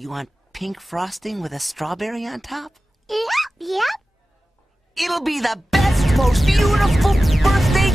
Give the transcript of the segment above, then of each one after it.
You want pink frosting with a strawberry on top? Yep, yep. It'll be the best, most beautiful birthday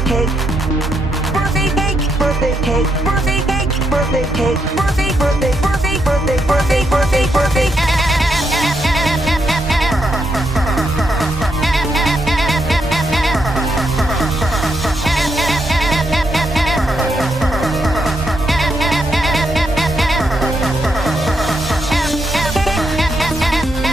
Birthday cake! Birthday cake! Birthday cake! Birthday cake! Birthday cake!